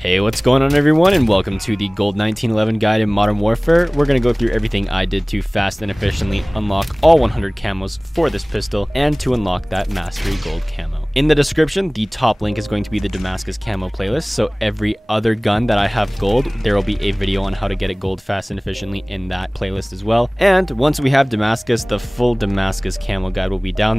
Hey, what's going on everyone and welcome to the Gold 1911 guide in Modern Warfare. We're going to go through everything I did to fast and efficiently unlock all 100 camos for this pistol and to unlock that Mastery Gold camo. In the description, the top link is going to be the Damascus camo playlist, so every other gun that I have gold, there will be a video on how to get it gold fast and efficiently in that playlist as well. And once we have Damascus, the full Damascus camo guide will be down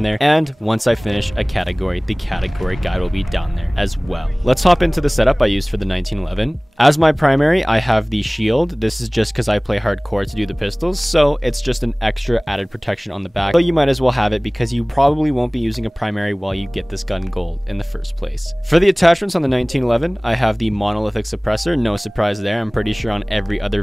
there, and once I finish a category, the category guide will be down there as well. Let's hop into the setup I used for the 1911. As my primary, I have the shield. This is just because I play hardcore to do the pistols, so it's just an extra added protection on the back. but you might as well have it because you probably won't be using a primary while you get this gun gold in the first place. For the attachments on the 1911, I have the monolithic suppressor. No surprise there. I'm pretty sure on every other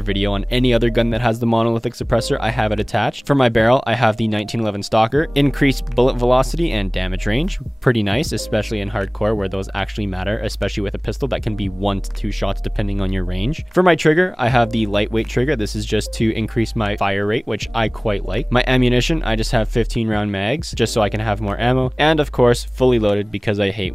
video on any other gun that has the monolithic suppressor, I have it attached. For my barrel, I have the 1911 stalker. Increased bullet velocity and damage range. Pretty nice, especially in hardcore where those actually matter, especially with a pistol that can be one to two shots depending on your range. For my trigger, I have the lightweight trigger. This is just to increase my fire rate, which I quite like. My ammunition, I just have 15 round mags just so I can have more ammo. And of course, fully loaded because I hate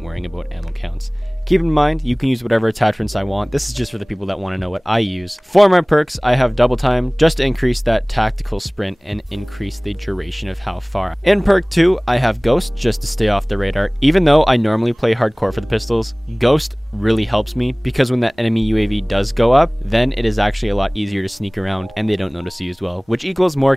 worrying about ammo counts. Keep in mind, you can use whatever attachments I want. This is just for the people that want to know what I use. For my perks, I have double time just to increase that tactical sprint and increase the duration of how far. In perk 2, I have ghost just to stay off the radar. Even though I normally play hardcore for the pistols, ghost really helps me because when that enemy UAV does go up, then it is actually a lot easier to sneak around and they don't notice you as well, which equals more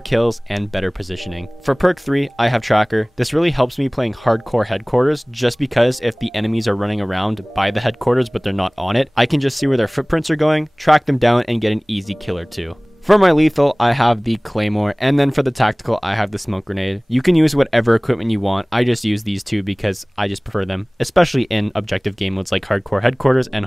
kills and better positioning. For perk 3, I have tracker. This really helps me playing hardcore headquarters just because if the enemies are running around by the headquarters but they're not on it, I can just see where their footprints are going, track them down, and get an easy kill or two. For my lethal, I have the Claymore, and then for the tactical, I have the smoke grenade. You can use whatever equipment you want. I just use these two because I just prefer them, especially in objective game modes like Hardcore Headquarters and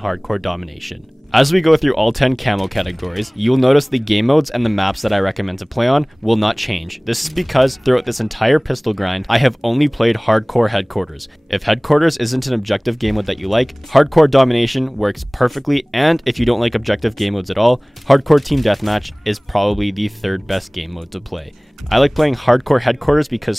Hardcore Domination. As we go through all 10 camo categories, you'll notice the game modes and the maps that I recommend to play on will not change. This is because throughout this entire pistol grind, I have only played Hardcore Headquarters. If Headquarters isn't an objective game mode that you like, Hardcore Domination works perfectly, and if you don't like objective game modes at all, Hardcore Team Deathmatch is probably the third best game mode to play. I like playing hardcore headquarters because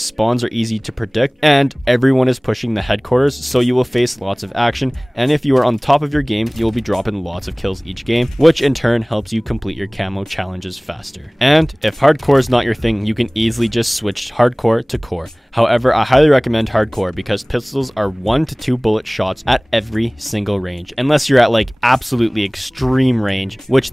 spawns are easy to predict and everyone is pushing the headquarters so you will face lots of action and if you are on top of your game you will be dropping lots of kills each game which in turn helps you complete your camo challenges faster. And if hardcore is not your thing you can easily just switch hardcore to core. However, I highly recommend hardcore because pistols are one to two bullet shots at every single range, unless you're at like absolutely extreme range, which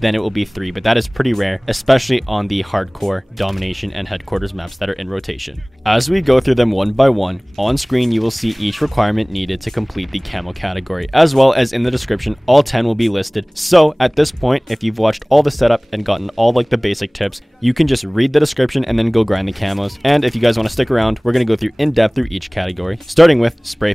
then it will be three, but that is pretty rare, especially on the hardcore domination and headquarters maps that are in rotation. As we go through them one by one, on screen you will see each requirement needed to complete the camo category, as well as in the description, all 10 will be listed. So at this point, if you've watched all the setup and gotten all like the basic tips, you can just read the description and then go grind the camos. And if you guys want to stick around, we're going to go through in depth through each category, starting with spray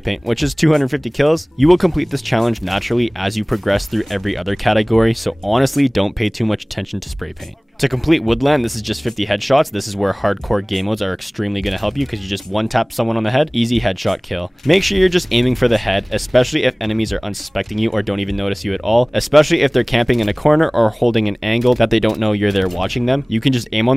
paint, which is 250 kills. You will complete this challenge naturally as you progress through every other category, so honestly, don't pay too much attention to spray paint. To complete Woodland, this is just 50 headshots. This is where hardcore game modes are extremely going to help you because you just one tap someone on the head, easy headshot kill. Make sure you're just aiming for the head, especially if enemies are unsuspecting you or don't even notice you at all, especially if they're camping in a corner or holding an angle that they don't know you're there watching them. You can just aim on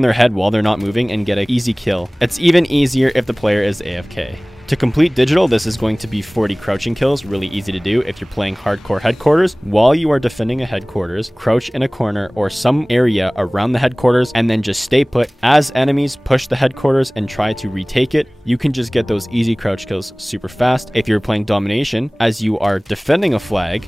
their head while they're not moving and get an easy kill. It's even easier if the player is AFK. To complete digital, this is going to be 40 crouching kills, really easy to do if you're playing hardcore headquarters. While you are defending a headquarters, crouch in a corner or some area around the headquarters and then just stay put. As enemies push the headquarters and try to retake it, you can just get those easy crouch kills super fast. If you're playing domination, as you are defending a flag,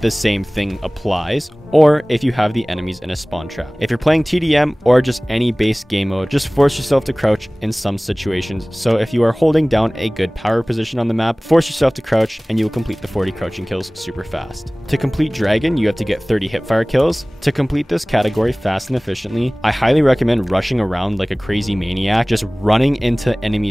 the same thing applies or if you have the enemies in a spawn trap. If you're playing TDM or just any base game mode, just force yourself to crouch in some situations. So if you are holding down a good power position on the map, force yourself to crouch and you will complete the 40 crouching kills super fast. To complete Dragon, you have to get 30 hipfire kills. To complete this category fast and efficiently, I highly recommend rushing around like a crazy maniac, just running into enemy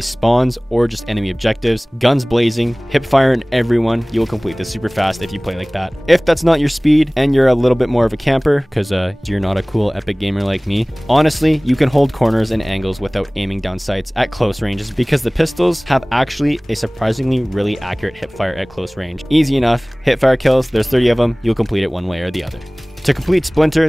spawns or just enemy objectives, guns blazing, hipfire in everyone. You will complete this super fast if you play like that. If that's not your speed and you're a little bit more of a camper because uh, you're not a cool epic gamer like me. Honestly, you can hold corners and angles without aiming down sights at close ranges because the pistols have actually a surprisingly really accurate hip fire at close range. Easy enough, hip fire kills, there's 30 of them, you'll complete it one way or the other. To complete Splinter,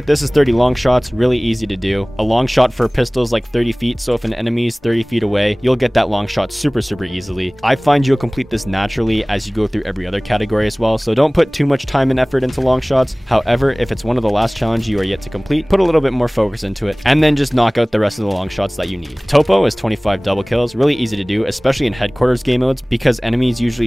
this is 30 long shots, really easy to do. A long shot for pistols like 30 feet, so if an enemy is 30 feet away, you'll get that long shot super, super easily. I find you'll complete this naturally as you go through every other category as well, so don't put too much time and effort into long shots. However, if it's one of the last challenges you are yet to complete, put a little bit more focus into it, and then just knock out the rest of the long shots that you need. Topo is 25 double kills, really easy to do, especially in headquarters game modes, because enemies usually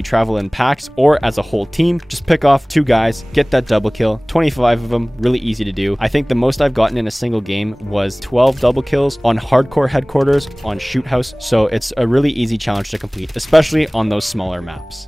travel in packs or as a whole team. Just pick off two guys, get that double kill, 25 of them, really easy to do. I think the most I've gotten in a single game was 12 double kills on hardcore headquarters on shoot house. So it's a really easy challenge to complete, especially on those smaller maps.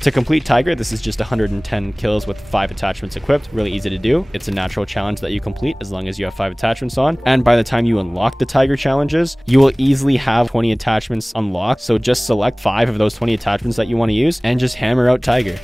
To complete Tiger, this is just 110 kills with 5 attachments equipped. Really easy to do. It's a natural challenge that you complete as long as you have 5 attachments on. And by the time you unlock the Tiger challenges, you will easily have 20 attachments unlocked. So just select 5 of those 20 attachments that you want to use and just hammer out Tiger.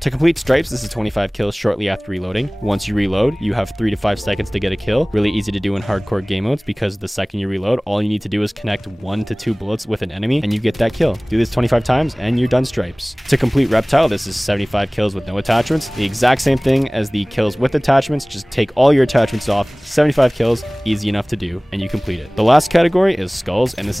To complete Stripes, this is 25 kills shortly after reloading. Once you reload, you have 3 to 5 seconds to get a kill. Really easy to do in hardcore game modes because the second you reload, all you need to do is connect 1 to 2 bullets with an enemy and you get that kill. Do this 25 times and you're done Stripes. To complete Reptile, this is 75 kills with no attachments. The exact same thing as the kills with attachments, just take all your attachments off. 75 kills, easy enough to do, and you complete it. The last category is Skulls, and this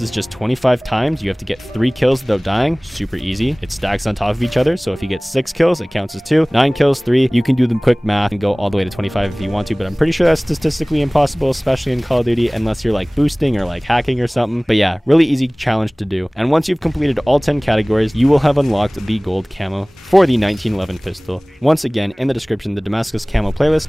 is just 25 times. You have to get 3 kills without dying. Super easy. It stacks on top of each other, so if you get 6 kills, it counts as 2. 9 kills, 3. You can do the quick math and go all the way to 25 if you want to, but I'm pretty sure that's statistically impossible, especially in Call of Duty, unless you're like boosting or like hacking or something. But yeah, really easy challenge to do. And once you've completed all 10 categories, you will have unlocked the gold camo for the 1911 pistol. Once again, in the description, the Damascus camo playlist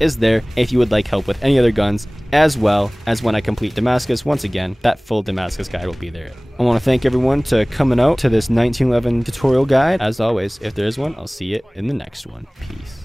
is there if you would like help with any other guns, as well as when I complete Damascus. Once again, that full Damascus guide will be there. I want to thank everyone to coming out to this 1911 tutorial guide. As always, if there is one, I'll see it in the next one. Peace.